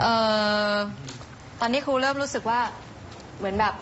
เออตอนนี้ครูเริ่มรู้สึกว่าเหมือนแบบ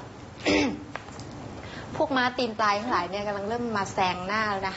พวกม้าตีนปลายทั้งหลายเนี่ยกำลังเริ่มมาแซงหน้าแล้วนะ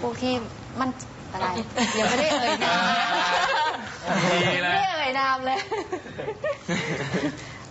พวกที่มันอะไรยังไม่ได้เอ่ยนามนะดีเลยไม่ได้เอ่ยนามเลย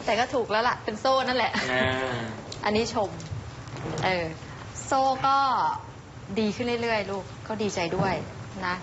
แต่ก็ถูกแล้วล่ะ เป็นโซ่นั่นแหละอ่าอันนี้ชม เออ โซ่ก็ดีขึ้นเรื่อยๆ ลูก ก็ดีใจด้วยนะ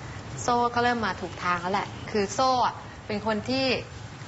โซ่ก็เริ่มมาถูกทางแล้วแหละ คือโซ่อะ เป็นคนที่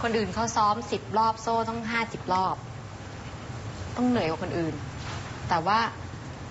คนอื่นเขาซ้อมสิบรอบโซ่ต้องห้าสิบรอบ ต้องเหนื่อยกว่าคนอื่น แต่ว่า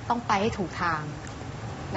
ต้องไปให้ถูกทาง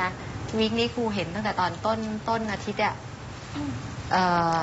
นะวีคนี้ครูเห็นตั้งแต่ตอนต้นต้นอาทิตย์อะเอ่อ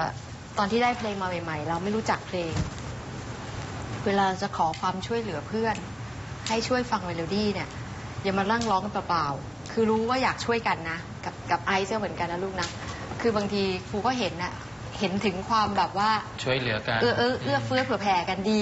ตอนที่ได้เพลงมาใหม่ ๆ เราไม่รู้จักเพลง เวลาจะขอความช่วยเหลือเพื่อน ให้ช่วยฟังเมโลดี้เนี่ยอย่ามานั่งร้องกันเปล่าๆคือรู้ว่าอยากช่วยกันนะ กับกับไอซ์ก็เหมือนกันนะลูกนะ คือบางทีครูก็เห็นน่ะ เห็นถึงความแบบว่าช่วยเหลือกันเออเออเอื้อเฟื้อเผื่อแผ่กันดี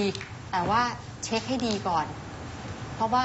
แต่ว่าเช็คให้ดีก่อน เพราะว่า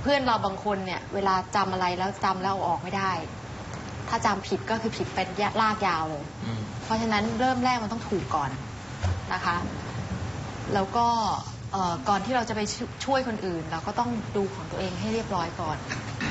เพื่อนเราบางคนเนี่ย เวลาจำอะไรแล้วจำแล้วเอาออกไม่ได้ ถ้าจำผิดก็คือผิดเป็นลากยาวเลยอืมเพราะฉะนั้นเริ่มแรกมันต้องถูกก่อนนะคะ แล้วก็เอ่อก่อนที่เราจะไปช่ช่วยคนอื่น เราก็ต้องดูของตัวเองให้เรียบร้อยก่อน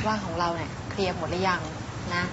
ว่าของเราเนี่ยเคลียร์หมดหรือยังนะ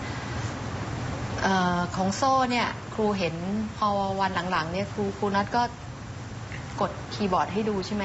เออของโซ่เนี่ย ครูเห็นพอวันหลังๆ เนี่ยครูครูนัทก็กดคีย์บอร์ดให้ดูใช่ไหม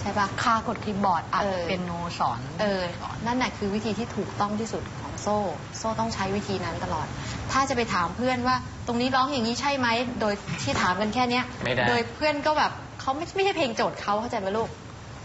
ใช่ปะค่ากดคีย์บอร์ดอัดเออ เป็นโนสอน เออ นั่นแหละคือวิธีที่ถูกต้องที่สุดของโซ่ โซ่ต้องใช้วิธีนั้นตลอด ถ้าจะไปถามเพื่อนว่า ตรงนี้ร้องอย่างนี้ใช่ไหม โดยที่ถามกันแค่เนี้ย ไม่ได้ โดยเพื่อนก็แบบเขาไม่ไม่ใช่เพลงโจทย์เขาเข้าใจไหมลูก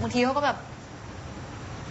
บางทีเขาก็แบบ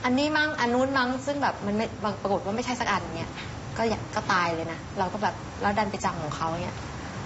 อันนี้มั้ง อันนู้นมั้ง ซึ่งแบบมันไม่บางปรากฏว่าไม่ใช่สักอันเนี่ย ก็อยากก็ตายเลยนะ เราก็แบบแล้วดันไปจำของเขาเนี่ย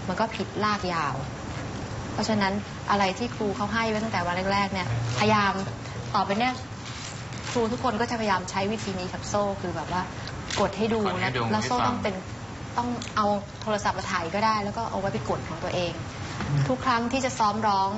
มันก็ผิดลากยาว เพราะฉะนั้นอะไรที่ครูเขาให้ไว้ตั้งแต่วันแรกๆเนี่ยพยายามต่อไปเนี่ยครูทุกคนก็จะพยายามใช้วิธีนี้กับโซ่คือแบบว่ากดให้ดูกดให้นะดูแล้วโซ่ให้ฟัง ต้องเป็นต้องเอาโทรศัพท์มาถ่ายก็ได้ แล้วก็เอาไว้ไปกดของตัวเอง ทุกครั้งที่จะซ้อมร้อง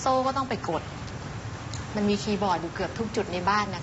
โซ่ก็ต้องไปกด มันมีคีย์บอร์ดอยู่เกือบทุกจุดในบ้านนะ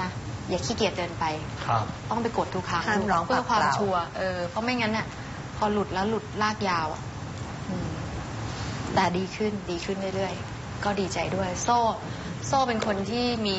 นะอย่าขี้เกียจเดินไป ครับ ต้องไปกดทุกครั้งห้ามร้องเพื่อความเปล่าๆชัวร์เออเพราะไม่งั้นน่ะ พอหลุดแล้วหลุดลากยาวอะอืมแต่ดีขึ้นดีขึ้นเรื่อยๆ ก็ดีใจด้วย โซ่โซ่เป็นคนที่มี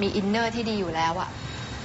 มีอินเนอร์ที่ดีอยู่แล้วอะ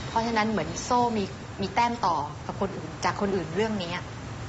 เพราะฉะนั้นเหมือนโซ่มีมีแต้มต่อกับคนอื่นจากคนอื่นเรื่องนี้อะ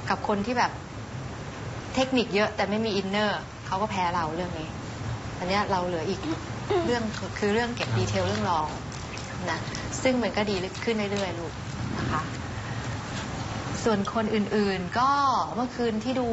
กับคนที่แบบเทคนิคเยอะแต่ไม่มีอินเนอร์เขาก็แพ้เราเรื่องนี้ อันเนี้ยเราเหลืออีก เรื่องคือเรื่องเก็บดีเทลเรื่องรองนะซึ่งมันก็ดีขึ้นเรื่อยๆลูกนะคะ ส่วนคนอื่นๆก็เมื่อคืนที่ดู